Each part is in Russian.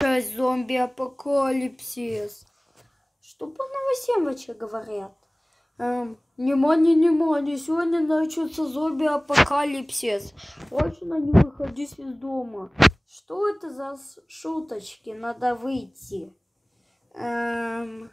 Зомби-апокалипсис. Что по новостям вообще говорят? Эм, внимание, внимание, сегодня начнется зомби-апокалипсис. Срочно не выходите из дома. Что это за шуточки? Надо выйти. Эм,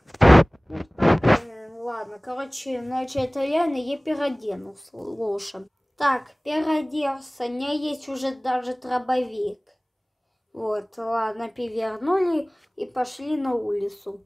ну, так, э, ладно, короче, значит, это реально я переоденусь, лошадь. Так, переоделся, у меня есть уже даже дробовик. Вот, ладно, перевернули и пошли на улицу.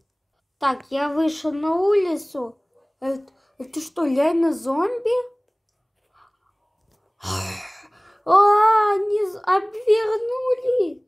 Так, я вышел на улицу. Это, это что, реально зомби? А, они обвернули.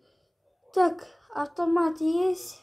Так, автомат есть.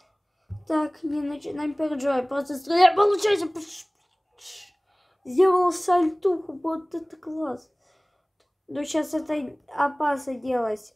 Так, не начинаем переживать, просто стрелять. Получается, сделал сальтуху, вот это класс. Но сейчас это опасно делать.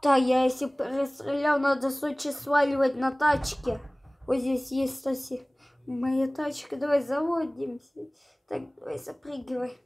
Да, я если перестрелял, надо сочи сваливать на тачке. Вот здесь есть соси. Моя тачка, давай заводимся. Так, давай запрыгивай.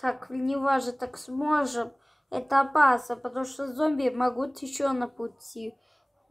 Так, не важно, так сможем. Это опасно, потому что зомби могут еще на пути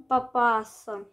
попасться.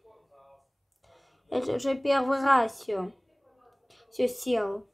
Это уже первый раз все. Все сел.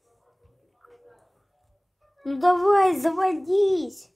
Ну давай, заводись.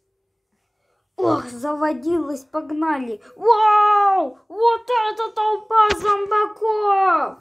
Ох, заводилась, погнали. Вау! Вот это толпа зомбаков!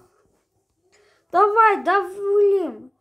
Давай, давлим.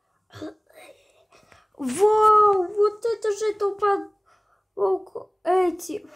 Вау, вот это же толпа волк- эти.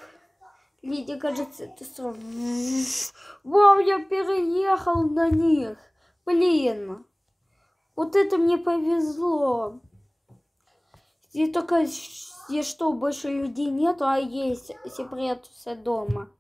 Лидия, кажется, это сразу. Вау, я переехал на них. Блин. Вот это мне повезло. Здесь только здесь что, больше людей нету, а есть все прячутся дома.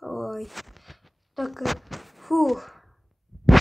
Ой. Так, фух.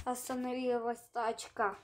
Остановилась тачка.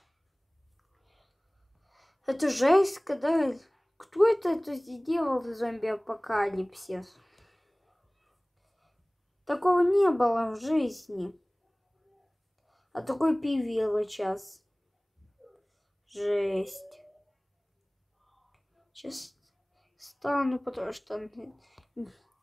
Это жесть, когда... Кто это, это сделал зомби-апокалипсис? Такого не было в жизни. А такой пивило сейчас. Жесть. Сейчас стану, потому что...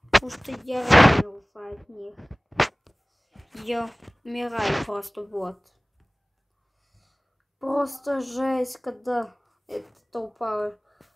Потому что я ранился от них. Я умираю просто вот. Просто жесть, когда эта толпа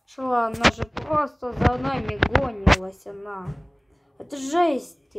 шла. Она же просто за нами гонилась она. Это жесть.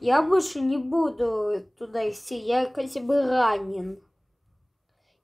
Я больше не буду туда идти. Я хотя бы ранен.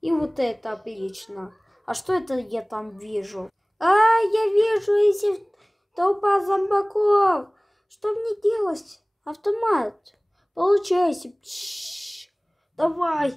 И вот это отлично. А что это я там вижу? А, я вижу эти толпа зомбаков. Что мне делать? Автомат. Получайся. Пш. Давай.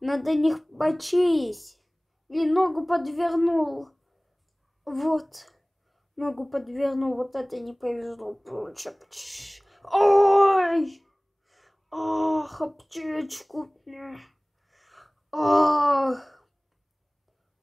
Надо них почесть. Блин, ногу подвернул. Вот. Ногу подвернул. Вот это не повезло. Получа. Ой. Ах, аптечку. Ах.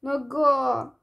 Нога.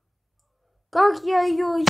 Как я ее,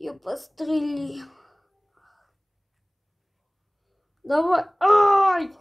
ее пострелил? Давай. Ай!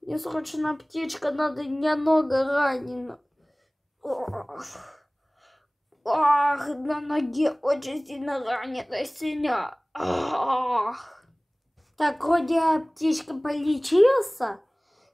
Мне срочно аптечка надо, меня нога ранена. Ох. Ах, на ноге очень сильно ранена синя. Ах. Так, вроде аптечка полечился.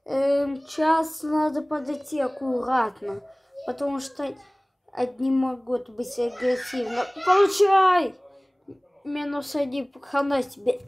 Эм, сейчас надо подойти аккуратно, потому что одни могут быть агрессивны. Получай! Минус один, хана тебе.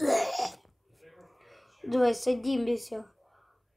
Давай садимся.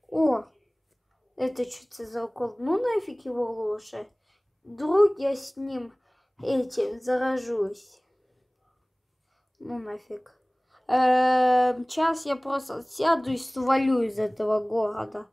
О, это что за укол? Ну нафиг его лучше. Вдруг я с ним этим заражусь. Ну нафиг. Эм, Сейчас я просто сяду и свалю из этого города.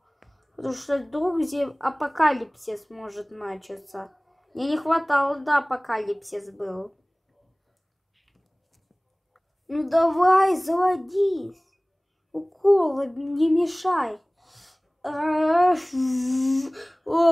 Потому что вдруг здесь апокалипсис может начаться. Мне не хватало, да, апокалипсис был. Ну давай, заводись. Уколы не мешай. О,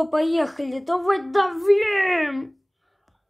поехали, давай давлем.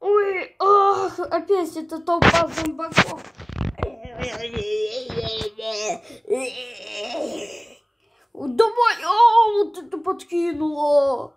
Ой, ах, опять это толпа зомбаков. Давай, а, вот это подкинуло.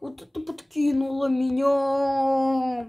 Вот это подкинуло меня.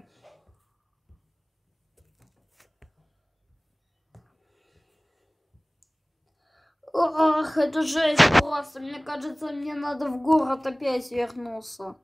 Ах, это жесть просто. Мне кажется, мне надо в город опять вернуться.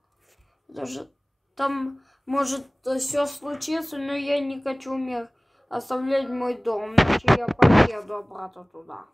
Даже там может все случится, но я не хочу умер оставлять мой дом, иначе я поеду обратно туда.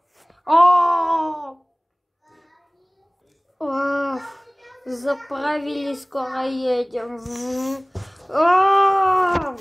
А! -а, -а, -а! Заправились, скоро едем. А!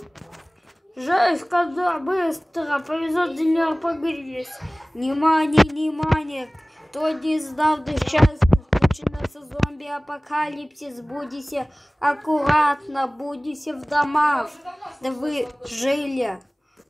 Жесть, когда быстро повезет дня погрелись. Внимание, внимание, кто не знал, да сейчас начинается зомби-апокалипсис. Будете аккуратно, будете в домах. Да вы жили.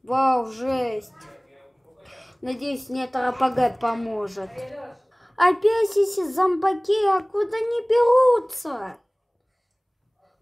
Вау, жесть. Надеюсь, мне РПГ поможет. Опять эти зомбаки откуда не берутся?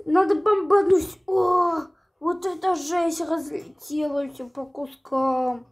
Надо бомбануть. О, вот эта жесть разлетелась по кускам.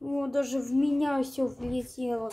О, даже в меня все влетело.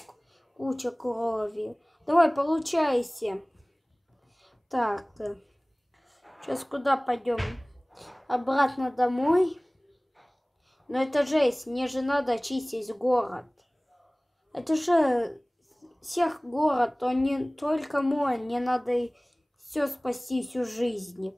Куча крови. Давай, получайся. Так. Сейчас куда пойдем? Обратно домой. Но это жесть. Мне же надо чистить город. Это же всех город, то не только мой. Мне надо все спасти всю жизнь.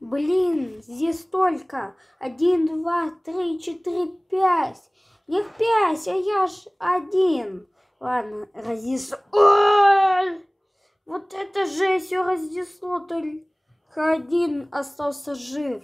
Блин, здесь столько. Один, два, три, четыре, пять. Них пять, а я ж один. Ладно, разнесу. Вот это же все разнесло. Только один остался жив.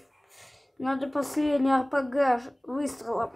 Надо последний РПГ выстрелом.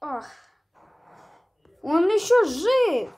Ах. Он еще жив.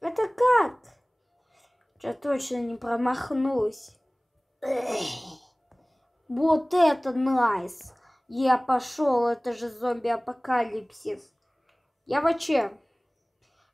Это как? Я точно не промахнусь. Вот это найс! Я пошел, это же зомби-апокалипсис. Я вообще...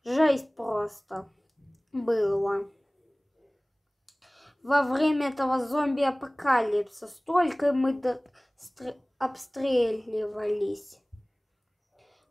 Жесть просто было. Во время этого зомби-апокалипса столько мы обстреливались.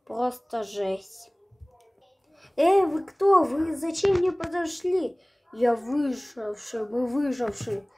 Просто жесть. Эй, вы кто? Вы зачем мне подошли? Я выживший, мы выживший.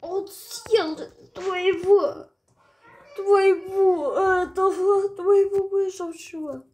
Он съел твоего, твоего, этого, твоего выжившего.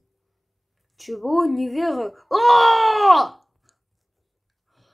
Чего? Не верю. А!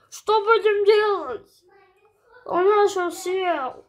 Что будем делать? Он наша съел.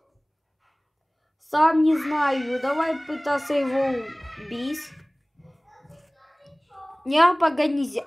Сам не знаю. Давай пытаться его убить. Не погонизи.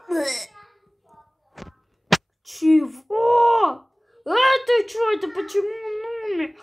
Чего? Это что? Это почему он умер?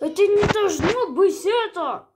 Это не должно быть это.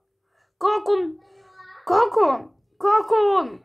Как он? Как он? Как он?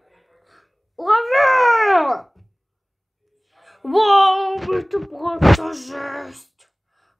Вау, это просто жесть.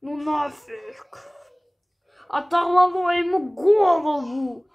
Ну нафиг. Оторвало ему голову.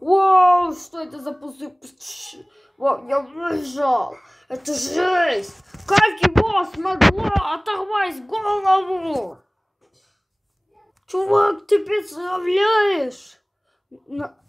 Вау, что это за пузырь? Вау, я выжил. Это жесть. Как его смогло оторвать голову? Чувак, ты представляешь?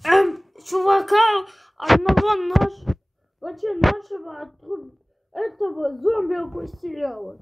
Эм, чувака одного нашего вообще нашего отруб... этого зомби укусила.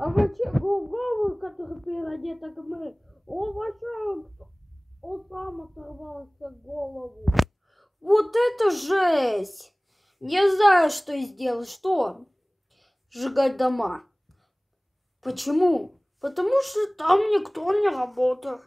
А вообще Гугову, который переодет как мы, он вообще он сам оторвался голову. Вот это жесть! Не знаю, что сделать. Что? Сжигать дома. Почему? Потому что там никто не работает.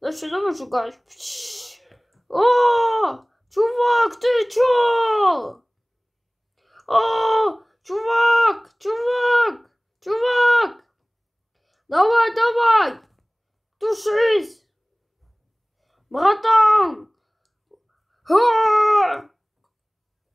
Значит, дома сжигать. О, чувак, ты чё? О, чувак, чувак, чувак! Давай, давай! Тушись! Братан! А,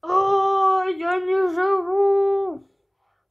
а, я не живу!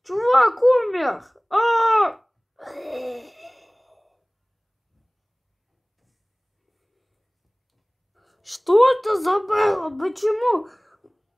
Чувак умер! А! Что это за было? Почему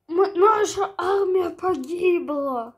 наша армия погибла.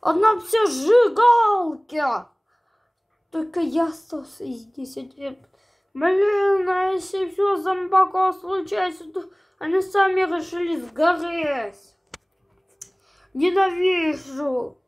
Она все сжигалки. Только я остался здесь один. Блин, а если все зомбаков случается, то они сами решили сгореть. Ненавижу.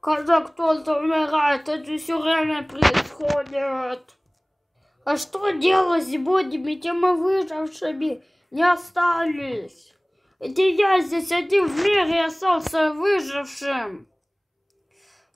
Когда кто-то умирает, это все время происходит. А что делать с бодями, теми выжившими не остались? Это я здесь один в мире остался выжившим.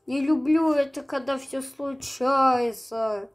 Не люблю это, когда все случается.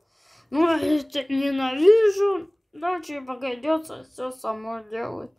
Ну, это ненавижу, иначе придется все само делать.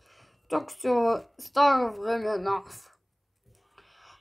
Так все старых временах.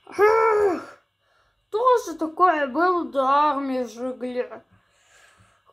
Эх, тоже такое было до армии в Жигле.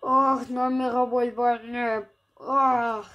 Ах, на мировой войне. Ах.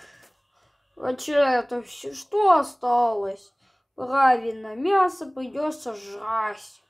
Вообще это все, что осталось? Правильно, мясо придется жрать.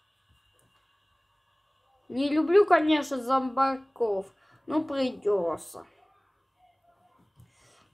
Не люблю, конечно, зомбаков, но придется.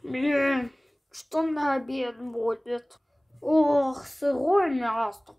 Блин, что на обед будет? Ох, сырое мясо.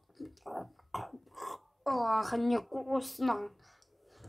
Ах, невкусно.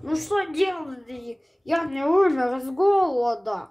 Ну что делать? Я не умер с голода.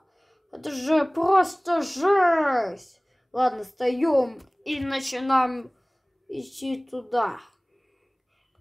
Это же просто жесть. Ладно, встаем и начинаем идти туда.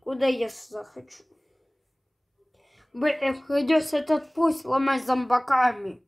Куда я захочу. Блин, придется этот путь ломать зомбаками.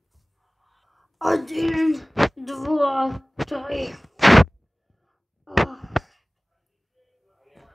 Один, два, три.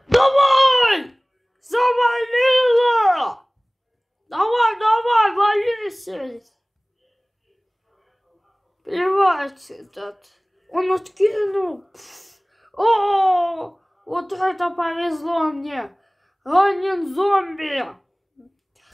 Давай! Завалила! Давай, давай, вались! Плевать этот. Он откинул. О, вот это повезло мне. Ранен зомби.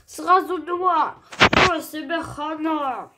Сразу два. Что себе хана.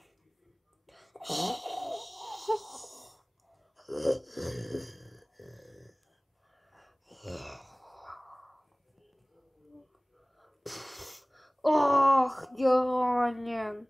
Ох, я ранен.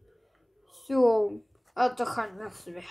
Все, это конец света.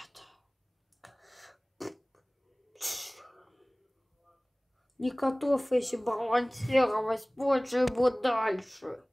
Не готов еще балансировать, больше его дальше.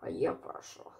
А я пошел.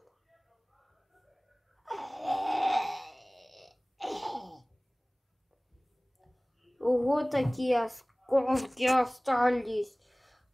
Вот такие осколки остались.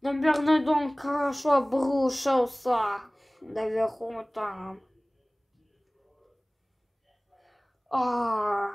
Наверное, дом хорошо обрушился. Наверху там. А,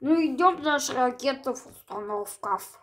ну идем наш ракетов установков.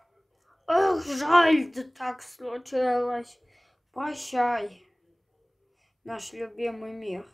Эх, жаль, да так случилось. Прощай наш любимый мир.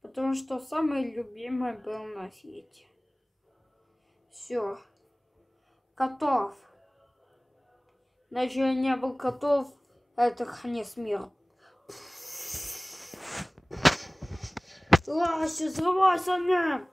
Потому что самый любимый был на свете. Все. Котов. Я не был котов, это конец мира. Лася, взрывайся мне!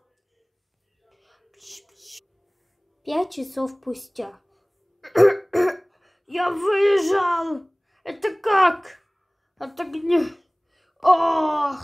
Пять часов спустя. Я выезжал! Это как? Это где? Ох,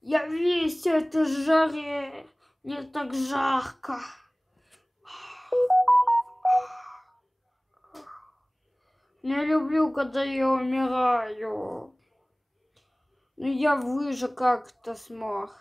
я весь это жаре. Мне так жарко. Не люблю, когда я умираю. Но я выжил как-то смог.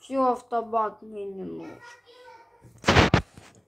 Все, автобат мне не нужен.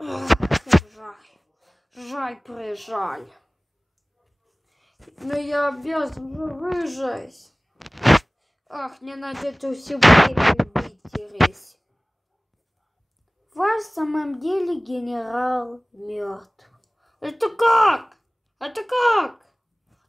Жаль. Жаль, прижаль. Но я обязан выжить. Ах, мне надо это все время вытереть. В самом деле генерал мертв. Это как? Это как?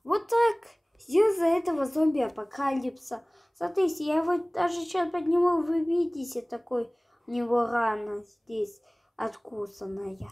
Вот так. Из-за этого зомби-апокалипса. Смотрите, я вот даже сейчас подниму, вы видите, такой у него рана здесь откусанная.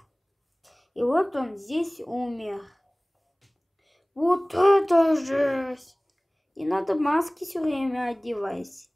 И вот он здесь умер. Вот это жесть! И надо маски все время одевать.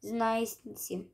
Знаете.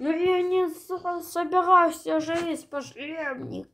Но я не собираюсь жить пожребник.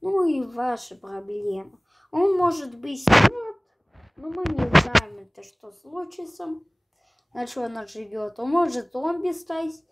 Ну и ваши проблемы. Он может быть нет, но мы не знаем, это что случится. На что она живет. Он может зомби стать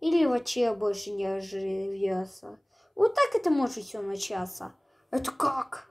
или вообще больше не оживется. Вот так это может все начаться. Это как?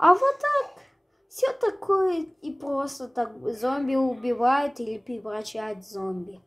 А вот так. Все такое и просто так зомби убивает или превращает в зомби.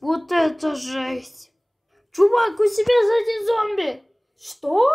Вот это жесть. Чувак, у себя сзади зомби. Что?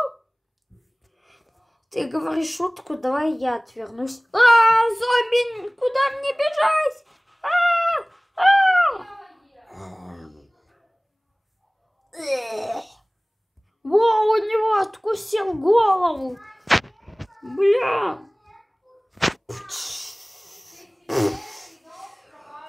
Ты говоришь шутку, давай я отвернусь. А, зомби, куда мне бежать? А, а! Во, у него откусил голову. Бля.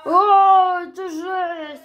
О, это жесть.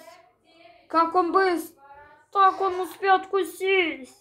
Как он быстро. Так он успел откусить.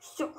Все.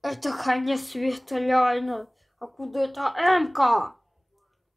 Это конец света, реально. А куда это Эмка?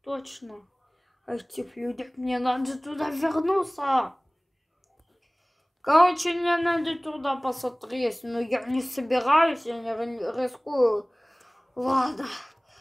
Точно. Этих людей мне надо туда вернуться. Короче, мне надо туда посмотреть, но я не собираюсь, я не ри- рискую. Ладно,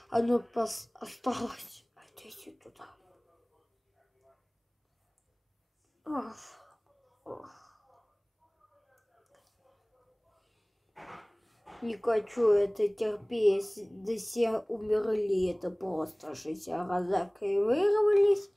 оно пос... осталось. Идите туда. Ох, ох. Не хочу это терпеть. Да все умерли. Это просто жизнь. Разокривировались.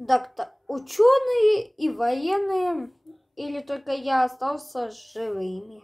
Доктор, ученые и военные. Или только я остался живыми.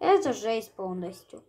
Это жесть полностью.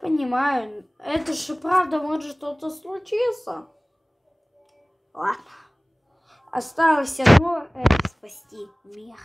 Понимаю. Это же правда может что-то случиться. Ладно. Осталось одно спасти мир.